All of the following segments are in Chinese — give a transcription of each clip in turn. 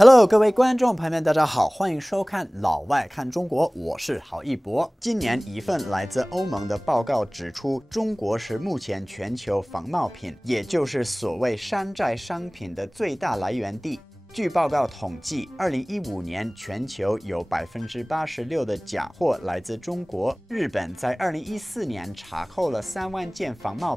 Hello，各位观众朋友们，大家好，欢迎收看《老外看中国》，我是郝一博。今年一份来自欧盟的报告指出，中国是目前全球仿冒品，也就是所谓山寨商品的最大来源地。据报告统计，二零一五年全球有百分之八十六的假货来自中国。日本在二零一四年查扣了三万件仿冒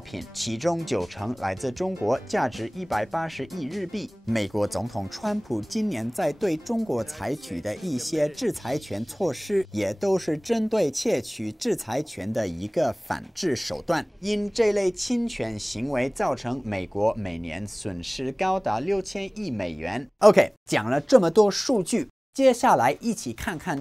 品，其中九成来自中国，价值一百八十亿日币。美国总统川普今年在对中国采取的一些制裁权措施，也都是针对窃取制裁权的一个反制手段。因这类侵权行为造成美国每年损失高达六千亿美元。OK，讲了这么多数据。接下来一起看看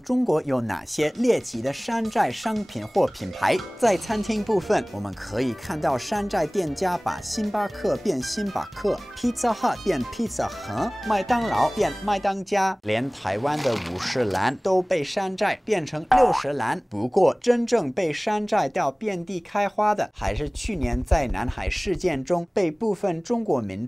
中国有哪些猎奇的山寨商品或品牌。在餐厅部分，我们可以看到山寨店家把星巴克变星巴克，Pizza Hut 变 Pizza Hut，，麦当劳变麦当家，连台湾的五十岚都被山寨变成六十岚。不过，真正被山寨到遍地开花的，还是去年在南海事件中被部分中国民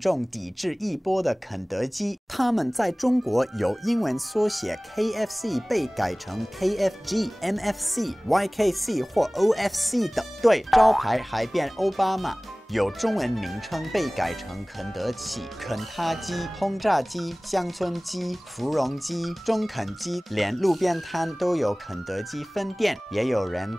众抵制一波的肯德基。他们在中国有英文缩。写 KFC 被改成 KFG、MFC、YKC 或 OFC 等，对招牌还变奥巴马。有中文名称被改成肯德基、肯塔基、轰炸机、乡村鸡、芙蓉鸡、中肯鸡，连路边摊都有肯德基分店。也有人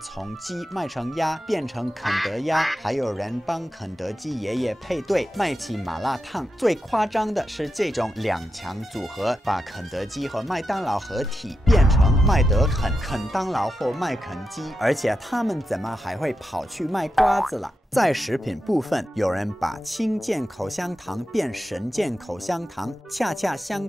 从鸡卖成鸭，变成肯德鸭，还有人帮肯德基爷爷配对，卖起麻辣烫。最夸张的是这种两强组合，把肯德基和麦当劳合体，变成麦德肯、肯当劳或麦肯基。而且他们怎么还会跑去卖瓜子了？在食品部分，有人把氢键口香糖变神键口香糖，恰恰香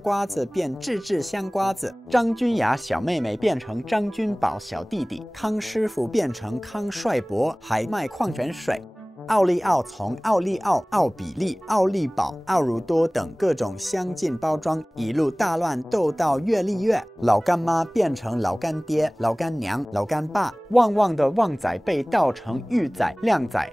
瓜子变智智香瓜子，张君雅小妹妹变成张君宝小弟弟，康师傅变成康帅博，还卖矿泉水。奥利奥从奥利奥、奥比利、奥利宝、奥如多等各种相近包装，一路大乱斗到越丽越，老干妈变成老干爹、老干娘、老干爸，旺旺的旺仔被倒成玉仔、靓仔、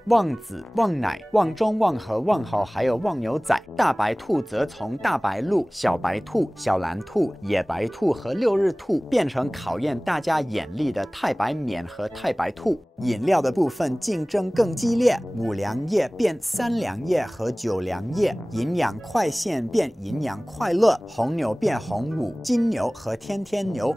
旺子、旺奶、旺中、旺和、旺好，还有旺牛仔。大白兔则从大白鹿、小白兔、小蓝兔、野白兔和六日兔，变成考验大家眼力的太白冕和太白兔。饮料的部分竞争更激烈，五五粮液变三粮液和九粮液，营养快线变营养快乐，红牛变红五，金牛和天天牛，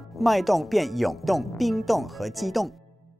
脉动变涌动、冰冻和激动。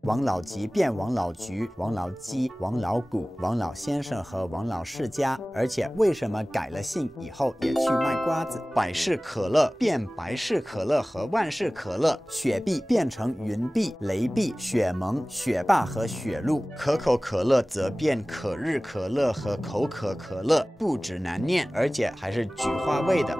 王老吉变王老菊、王老鸡、王老谷、王老先生和王老世家，而且为什么改了姓以后也去卖瓜子？百事可乐变百事可乐和万事可乐，雪碧变成云碧、雷碧、雪萌、雪霸和雪露，可口可乐则变可日可乐和口可可乐，不止难念，而且还是菊花味的。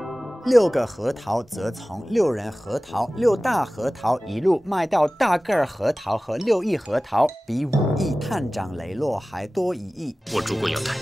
六个核桃则从六人核桃、六大核桃一路卖到大个儿核桃和六亿核桃，比五亿探长雷洛还多一亿。我如果要贪，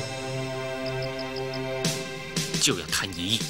就要贪一亿。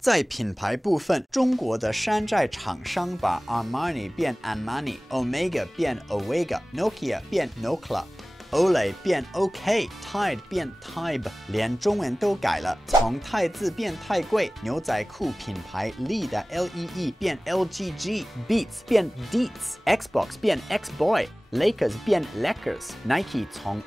在品牌部分，中国的山寨厂商把 Armani 变 Armani，Omega 变 Omega，Nokia 变 Nokia。Olay 变 OK，Tide 变 Tide，连中文都改了，从太字变太贵。牛仔裤品牌 Lee 的 Lee 变 LGG，Beats 变 Deets，Xbox 变 Xboy，Lakers 变 Lakers，Nike 从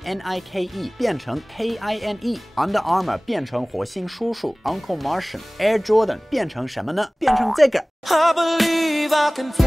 Nike 变成 Kine，Under Armour 变成火星叔叔 Uncle Martian，Air Jordan 变成什么呢？变成这个。I believe I can fly.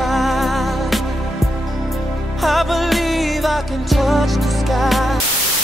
I believe I can touch the sky.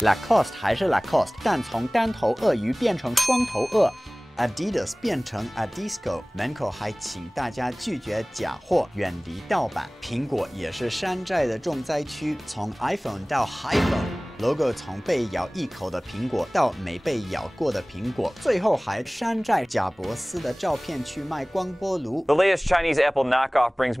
Lacoste 还是 Lacoste，但从单头鳄鱼变成双头鳄。Adidas 变成 Adisco，门口还请大家拒绝假货，远离盗版。苹果也是山寨的重灾区，从 iPhone 到 iPhone，logo 从被咬一口的苹果到没被咬过的苹果，最后还山寨贾伯斯的照片去卖光波炉。The latest Chinese Apple knockoff brings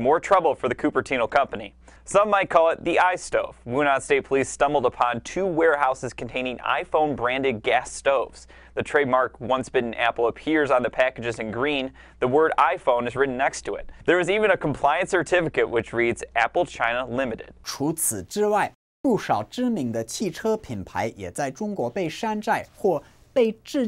more trouble for the Cupertino company. Some might call it the iStove. Wunan State Police stumbled upon two warehouses containing iPhone branded gas stoves. The trademark Once Bitten Apple appears on the packages in green. The word iPhone is written next to it. There is even a compliance certificate which reads Apple China Limited. 除此之外，不少知名的汽车品牌也在中国被山寨或 被致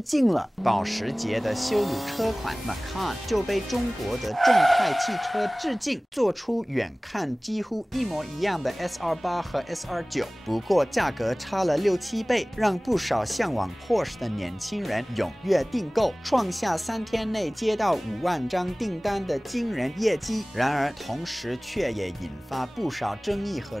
敬了。保时捷的羞辱车款 Macan 就被中国的众泰汽车致敬，做出远看几乎一模一样的 SR8 和 SR9，不过价格差了六七倍，让不少向往 Porsche 的年轻人踊跃订购，创下三天内接到五万张订单的惊人业绩。然而，同时却也引发不少争议和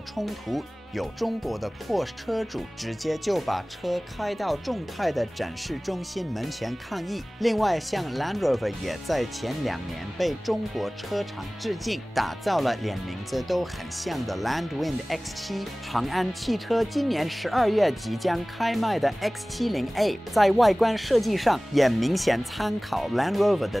冲突。有中国的破车主直接就把车开到众泰的展示中心门前抗议。另外，像 Land Rover 也在前两年被中国车厂致敬，打造了连名字都很像的 Landwind X7。长安汽车今年十二月即将开卖的 X70A，在外观设计上也明显参考 Land Rover 的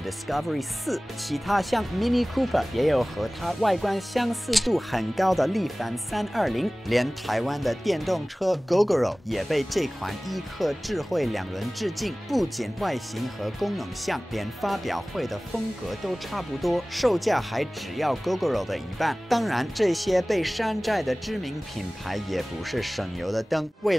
Discovery 4。其他像 Mini Cooper 也有和它外观相似度很高的力帆320。连台湾的电动车 Gogoro 也被这款一克智慧两轮致敬，不仅外形和功能像，连发表会的风格都差不多，售价还只要 Gogoro 的一半。当然，这些被山寨的知名品牌也不是省油的灯，为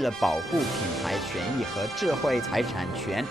了保护品牌权益和智慧财产权。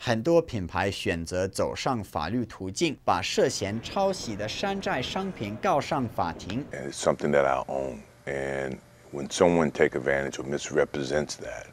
很多品牌选择走上法律途径，把涉嫌抄袭的山寨商品告上法庭。Something that I own. And when someone take advantage or misrepresents that,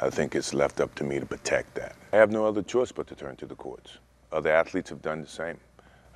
I think it's left up to me to protect that. I have no other choice but to turn to the courts. Other athletes have done the same.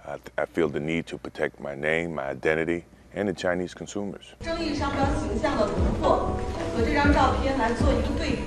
I, I feel the need to protect my name, my identity, and the Chinese consumers. 争议商标形象的轮廓和这张照片来做一个对比。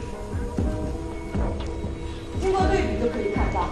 经过对比就可以看到，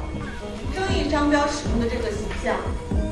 争议商标使用的这个形象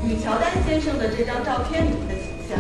与乔丹先生的这张照片里面的形象，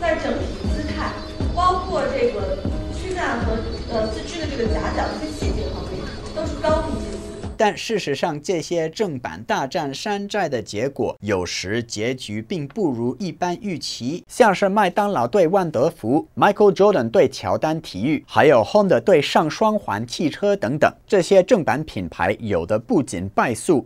在整体姿态， 包括这个躯干和呃四肢的这个夹角这些细节方面，都是高度近似。但事实上，这些正版大战山寨的结果，有时结局并不如一般预期。像是麦当劳对万德福、Michael Jordan 对乔丹体育，还有 Honda 对上双环汽车等等，这些正版品牌有的不仅败诉，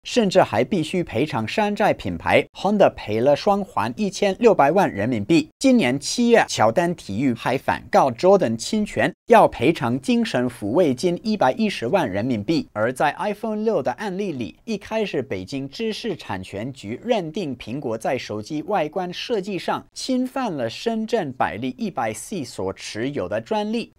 甚至还必须赔偿山寨品牌。Honda 赔了双环一千六百万人民币。今年七月，乔丹体育还反告 Jordan 侵权，要赔偿精神抚慰金一百一十万人民币。而在 iPhone 六的案例里，一开始北京知识产权局认定苹果在手机外观设计上侵犯了深圳百利一百 C 所持有的专利，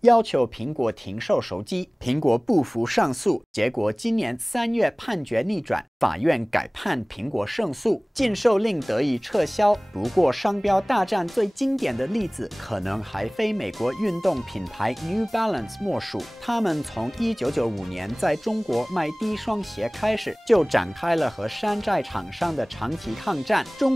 要求苹果停售手机。苹果不服上诉，结果今年三月判决逆转，法院改判苹果胜诉，禁售令得以撤销。不过，商标大战最经典的例子，可能还非美国运动品牌 New Balance 莫属。他们从一九九五年在中国卖低双鞋开始，就展开了和山寨厂商的长期抗战。中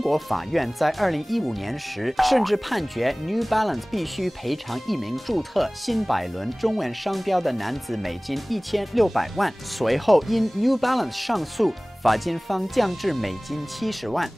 国法院在二零一五年时，甚至判决 New Balance 必须赔偿一名注册新百伦中文商标的男子美金一千六百万。随后因 New Balance 上诉，罚金方降至美金七十万。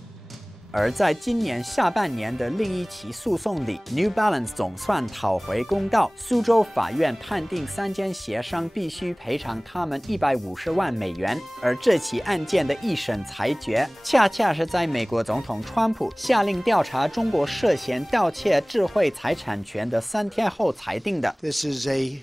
而在今年下半年的另一起诉讼里，New Balance 总算讨回公道。苏州法院判定三间鞋商必须赔偿他们一百五十万美元。而这起案件的一审裁决，恰恰是在美国总统川普下令调查中国涉嫌盗窃智慧财产权的三天后裁定的。This is a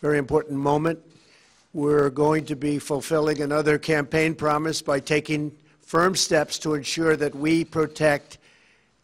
very important moment. We're going to be fulfilling another campaign promise by taking firm steps to ensure that we protect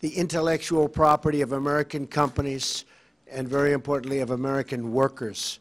the intellectual property of American companies and, very importantly, of American workers.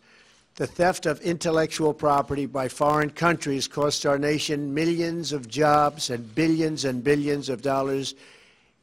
The theft of intellectual property by foreign countries costs our nation millions of jobs and billions and billions of dollars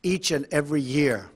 each and every year.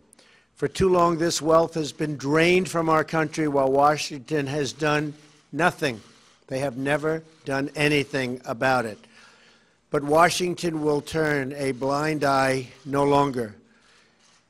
For too long, this wealth has been drained from our country while Washington has done nothing. They have never done anything about it. But Washington will turn a blind eye no longer.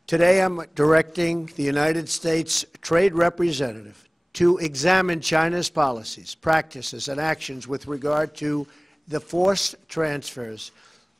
Today, I'm directing the United States Trade Representative to examine China's policies, practices, and actions with regard to the forced transfers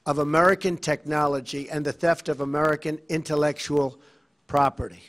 of American technology and the theft of American intellectual property.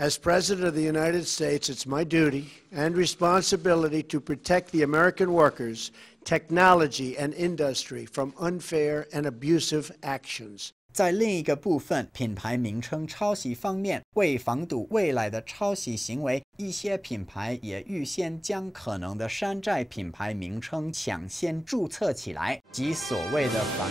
As President of the United States, it's my duty and responsibility to protect the American workers, technology, and industry from unfair and abusive actions. 在另一个部分，品牌名称抄袭方面，为防堵未来的抄袭行为，一些品牌也预先将可能的山寨品牌名称抢先注册起来，即所谓的防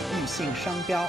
御性商标。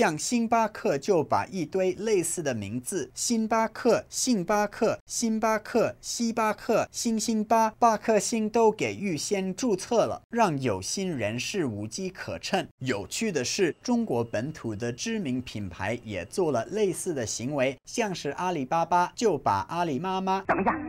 像星巴克就把一堆类似的名字，星巴克、星巴克、星巴克、西巴克、星星巴、巴克星都给预先注册了，让有心人士无机可乘。有趣的是，中国本土的知名品牌也做了类似的行为，像是阿里巴巴就把阿里妈妈，等一下，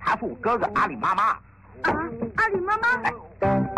他是我哥哥阿里妈妈。啊，阿里妈妈。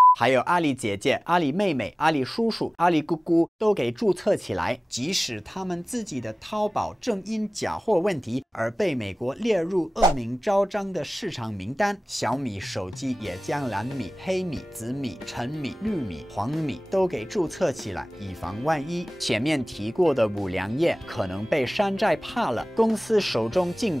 还有阿里姐姐、阿里妹妹、阿里叔叔、阿里姑姑都给注册起来，即使他们自己的淘宝正因假货问题而被美国列入恶名昭彰的市场名单。小米手机也将蓝米、黑米、紫米、橙米、绿米、黄米都给注册起来，以防万一。前面提过的五粮液可能被山寨怕了，公司手中竟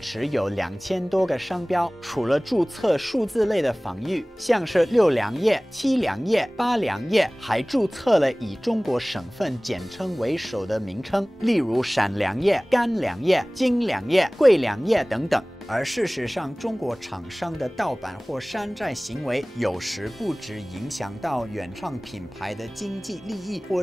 持有两千多个商标，除了注册数字类的防御，像是六粮液、七粮。粮液、八粮液还注册了以中国省份简称为首的名称，例如陕粮液、甘粮液、金粮液、桂粮液等等。而事实上，中国厂商的盗版或山寨行为，有时不止影响到原创品牌的经济利益或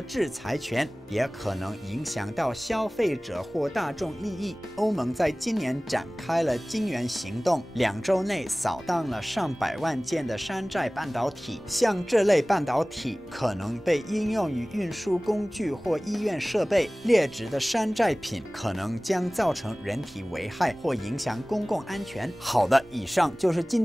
制裁权，也可能影响到消费者或大众利益。欧盟在今年展开了“金元行动”，两周内扫荡了上百万件的山寨半导体。像这类半导体可能被应用于运输工具或医院设备，劣质的山寨品可能将造成人体危害或影响公共。安全。好的，以上就是今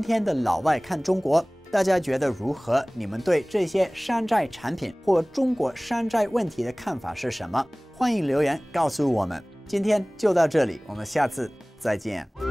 天的老外看中国，大家觉得如何？你们对这些山寨产品或中国山寨问题的看法是什么？欢迎留言告诉我们。今天就到这里，我们下次再见。